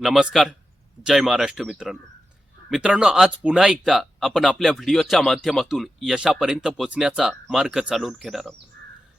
नमस्कार. जय महाराष्ट्र मित्रांनो. मित्रांनो आज पुन्हा एकदा आपण आपल्या व्हिडिओच्या माध्यमातून यशापर्यंत पोहोचण्याचा मार्ग चालवून घेणार आहोत.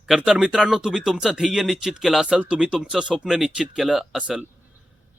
खर तर मित्रांनो तुम्ही तुमचं ध्येय निश्चित केलं असेल तुम्ही तुमचं स्वप्न निश्चित केलं असेल.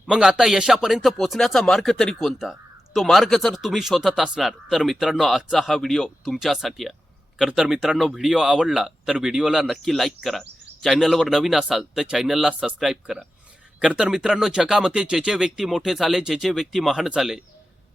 मग आता यशापर्यंत पोहोचण्याचा मार्ग तरी कोणता? तो मार्ग जर तुम्ही शोधत असणार तर मित्रांनो आजचा हा व्हिडिओ तुमच्यासाठी आहे. खर तर मित्रांनो व्हिडिओ आवडला तर व्हिडिओला नक्की लाईक करा. चॅनलवर नवीन असाल तर चॅनलला सबस्क्राईब करा. खर तर मित्रांनो जगामध्ये जे जे व्यक्ती मोठे झाले जे जे व्यक्ती महान झाले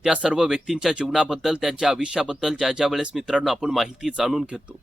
त्या सर्व व्यक्तींच्या जीवनाबद्दल त्यांच्या आयुष्याबद्दल ज्या ज्या वेळेस मित्रांनो आपण माहिती जाणून घेतो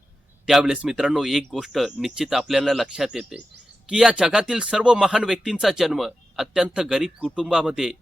त्यावेळेस मित्रांनो एक गोष्ट निश्चित आपल्याला लक्षात येते की या जगातील सर्व महान व्यक्तींचा जन्म अत्यंत गरीब कुटुंबामध्ये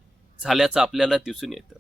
झाल्याचं आपल्याला दिसून येतं.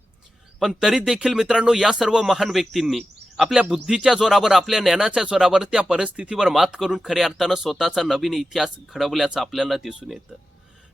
पण तरी देखील मित्रांनो या सर्व महान व्यक्तींनी आपल्या बुद्धीच्या जोरावर आपल्या ज्ञानाच्या जोरावर त्या परिस्थितीवर मात करून खऱ्या अर्थानं स्वतःचा नवीन इतिहास घडवल्याचं आपल्याला दिसून येतं.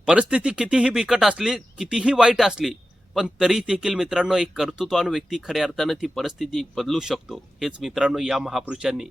परिस्थिती कितीही बिकट असली कितीही वाईट असली पण तरी देखील मित्रांनो एक कर्तृत्वान व्यक्ती खऱ्या अर्थानं ती परिस्थिती बदलू शकतो. हेच मित्रांनो या महापुरुषांनी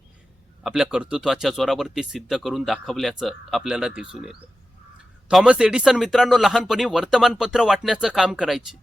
आपल्या कर्तृत्वाच्या जोरावर ते सिद्ध करून दाखवल्याचं आपल्याला दिसून येतं. थॉमस एडिसन मित्रांनो लहानपणी वर्तमानपत्र वाटण्याचं काम करायचे.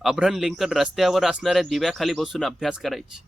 अब्रहन लिंकन रस्त्यावर असणाऱ्या दिव्याखाली बसून अभ्यास करायचे.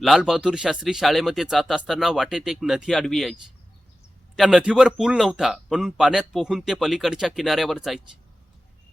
लाल बहादूर शास्त्री शाळेमध्ये जात असताना वाटेत एक नदी आडवी यायची. त्या नदीवर पूल नव्हता म्हणून पाण्यात पोहून ते पलीकडच्या किनाऱ्यावर जायचे.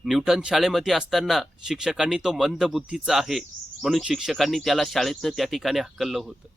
न्यूटन शाळेमध्ये असताना शिक्षकांनी तो मंद बुद्धीचा आहे म्हणून शिक्षकांनी त्याला शाळेतनं त्या ठिकाणी हकललं होतं.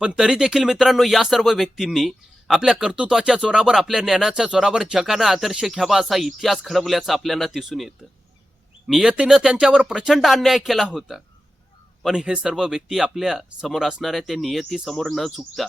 पण तरी देखील मित्रांनो या सर्व व्यक्तींनी आपल्या कर्तृत्वाच्या जोरावर आपल्या ज्ञानाच्या जोरावर जगाना आदर्श घ्यावा असा इतिहास घडवल्याचं आपल्याला दिसून येतं. नियतीनं त्यांच्यावर प्रचंड अन्याय केला होता. पण हे सर्व व्यक्ती आपल्यासमोर असणाऱ्या त्या नियती समोर न चुकता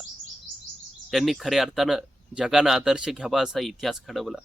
त्यांनी खऱ्या अर्थानं जगानं आदर्श घ्यावा असा इतिहास घडवला.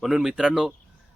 म्हणून मित्रांनो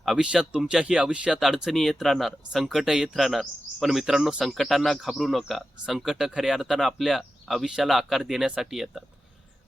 आयुष्यात तुमच्याही आयुष्यात अडचणी येत राहणार संकट येत राहणार. पण मित्रांनो संकटांना घाबरू नका. संकट खऱ्या अर्थानं आपल्या आयुष्याला आकार देण्यासाठी येतात.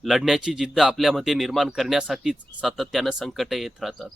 लढण्याची जिद्द आपल्यामध्ये निर्माण करण्यासाठीच सातत्यानं संकट येत राहतात.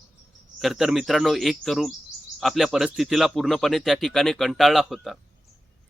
खर तर मित्रांनो एक तरुण आपल्या परिस्थितीला पूर्णपणे त्या ठिकाणी कंटाळला होता.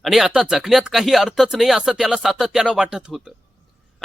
आणि आता जगण्यात काही अर्थच नाही असं त्याला सातत्यानं वाटत होतं.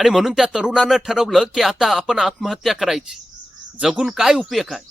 आणि म्हणून त्या तरुणानं ठरवलं की आता आपण आत्महत्या करायची. जगून काय उपयोग आहे?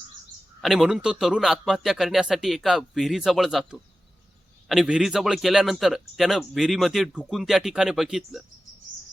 आणि म्हणून तो तरुण आत्महत्या करण्यासाठी एका विहिरीजवळ जातो. आणि विहिरीजवळ गेल्यानंतर त्यानं विहिरीमध्ये ढुकून त्या ठिकाणी बघितलं.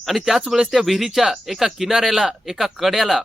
आणि त्याच वेळेस त्या विहिरीच्या एका किनाऱ्याला एका कड्याला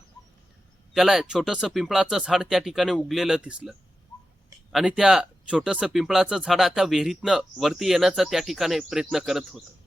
त्याला छोटंसं पिंपळाचं झाड त्या ठिकाणी उगलेलं दिसलं. आणि त्या छोटंसं पिंपळाचं झाड आता विहिरीतनं वरती येण्याचा त्या ठिकाणी प्रयत्न करत होतं.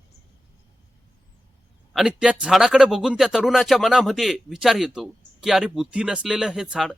आणि त्या झाडाकडे बघून त्या तरुणाच्या मनामध्ये विचार येतो की अरे बुद्धी नसलेलं हे झाड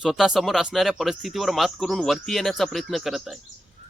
स्वतः समोर असणाऱ्या परिस्थितीवर मात करून वरती येण्याचा प्रयत्न करत आहे.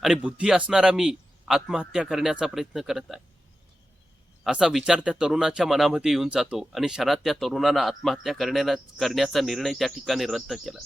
आणि बुद्धी असणारा मी आत्महत्या करण्याचा प्रयत्न करत आहे. असा विचार त्या तरुणाच्या मनामध्ये येऊन जातो आणि शहरात त्या तरुणानं आत्महत्या करण्याला करण्याचा निर्णय त्या ठिकाणी रद्द केला.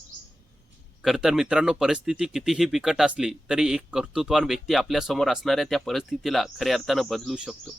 खर तर मित्रांनो परिस्थिती कितीही बिकट असली तरी एक कर्तृत्वान व्यक्ती आपल्यासमोर असणाऱ्या त्या परिस्थितीला खऱ्या अर्थानं बदलू शकतो.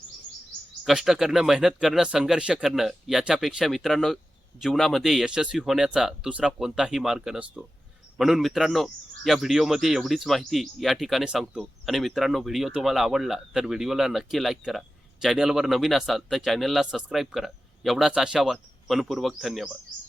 कष्ट करणं मेहनत करणं संघर्ष करणं याच्यापेक्षा मित्रांनो जीवनामध्ये यशस्वी होण्याचा दुसरा कोणताही मार्ग नसतो. म्हणून मित्रांनो या व्हिडिओमध्ये एवढीच माहिती या ठिकाणी सांगतो. आणि मित्रांनो व्हिडिओ तुम्हाला आवडला तर व्हिडिओला नक्की लाईक करा. चॅनलवर नवीन असाल तर चॅनलला सबस्क्राईब करा. एवढाच आशावाद मनपूर्वक धन्यवाद.